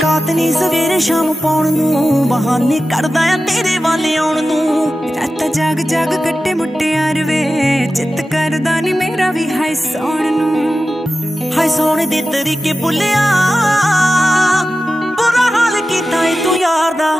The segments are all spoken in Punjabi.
ਰਾਤ ਨਹੀਂ ਸਵੇਰੇ ਸ਼ਾਮ ਪਾਉਣ ਨੂੰ ਬਹਾਨੇ ਕਰਦਾ ਆ ਤੇਰੇ ਵੱਲ ਆਉਣ ਨੂੰ। ਰਾਤਾਂ ਜਾਗ ਜਾਗ ਕੱਟੇ ਮੁੱਟਿਆਰ ਵੇ ਚਿੱਤ ਕਰਦਾ ਨਹੀਂ ਮੇਰਾ ਵੀ ਹਾਈ ਸੌਣ ਨੂੰ। ਹਾਏ ਸੋਹਣੇ ਦੇ ਤਰੀਕੇ ਭੁੱਲਿਆ, ਬੁਰਾ ਹਾਲ ਕੀਤਾ ਏ ਤੂੰ ਯਾਰ ਦਾ।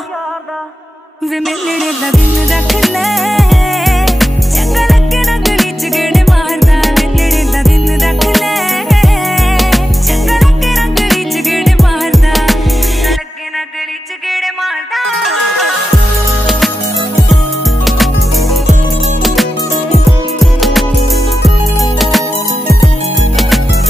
ਵੇ ਮੇਲੇ ਦਾ ਦਿਨ ਰੱਖ ਲੈ।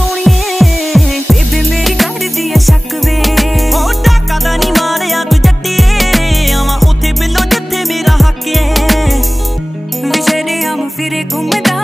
ਸੋਹਣੀਏ। ਬੇਬੇ ਮੇਰੀ ਕਰਦੀ ਐ ਸ਼ੱਕ ਵੇ। ਉਹ ਟਾਕਾ ਦਾ ਨਹੀਂ ਮਾਰਿਆ ਤੂੰ ਜੱਟੀਏ। ਆਵਾਂ ਉੱਥੇ ਬਿੱਲੋ ਜਿੱਥੇ ਮੇਰਾ ਹੱਕ ਏ। ਵਿਸ਼ਰੇ ਹਮ ਫਿਰੇ ਘੁੰਮਦਾ।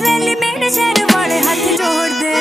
ਵੇਲੀ ਮੇਰੇ ਸ਼ਹਿਰ ਵਾਲੇ ਹੱਥ ਜੋੜਦੇ।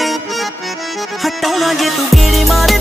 ਹਟਾਉਣਾ ਜੇ ਤੂੰ ਗੇੜੇ ਮਾਰ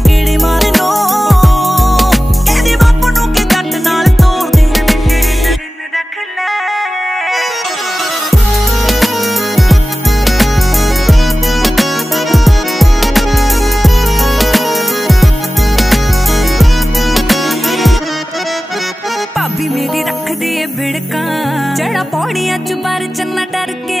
ਭਾਬੀ ਮੇਰੀ ਰੱਖਦੀ ਏ ਬਿੜਕਾਂ। ਚੜਾ ਪੌੜੀਆਂ ਚ ਪਰ ਚੰਨਾ ਡਰ ਕੇ।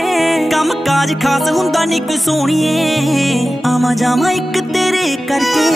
ਕੰਮ ਕਾਜ ਖਾਸ ਹੁੰਦਾ ਨਹੀਂ ਕੋਈ ਸੋਹਣੀਏ। ਆਵਾਂ ਜਾਵਾਂ ਇੱਕ ਤੇਰੇ ਕਰਕੇ।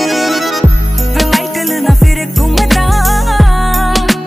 ਵੇ ਮਾਈਕਲ ਨਾ ਫਿਰ ਘੁੰਮਦਾ।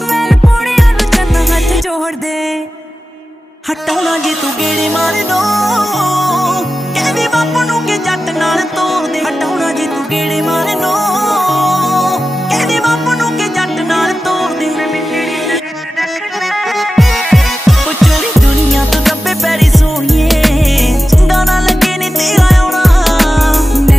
ਵੈਲ ਪੌੜੀਆਂ ਨੂੰ ਚੰਨਾ ਹੱਥ ਜੋੜਦੇ। ਹਟਾਉਣਾ ਜੇ ਤੂੰ ਗੇੜੇ ਮਾਰ ਦੋ। ਕਹਿੰਦੇ ਬਾਪੂ ਨੂੰ ਕਿ ਜੱਟ ਨਾਲ ਤੋਰਦੇ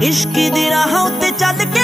ਇਸ਼ਕ ਦੇ ਰਾਹਾਂ ਉੱਤੇ ਚੱਲ ਕੇ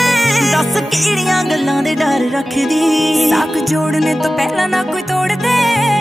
ਦੱਸ ਕਿਹੜੀਆਂ ਗੱਲਾਂ ਦੇ ਡਰ ਰੱਖਦੀ? ਸਾਕ ਜੋੜਨੇ ਤੋਂ ਪਹਿਲਾਂ ਨਾ ਕੋਈ ਤੋੜਦੇ,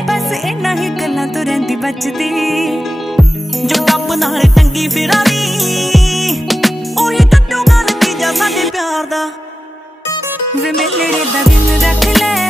ਬਸ ਇੰਨਾ ਹੀ ਗੱਲਾਂ ਤੋਂ ਰਹਿੰਦੀ ਬਚਦੀ। ਜੋ ਟੱਪ ਨਾਲ ਟੰਗੀ ਫਿਰਾਨੀ ਉਹੀ ਟੱਟੂਗਾ ਨਤੀਜਾ ਸਾਡੇ ਪਿਆਰ ਦਾ? ਵੇ ਮੇਲੇ ਦਾ ਦਿਨ ਰੱਖ ਲੈ।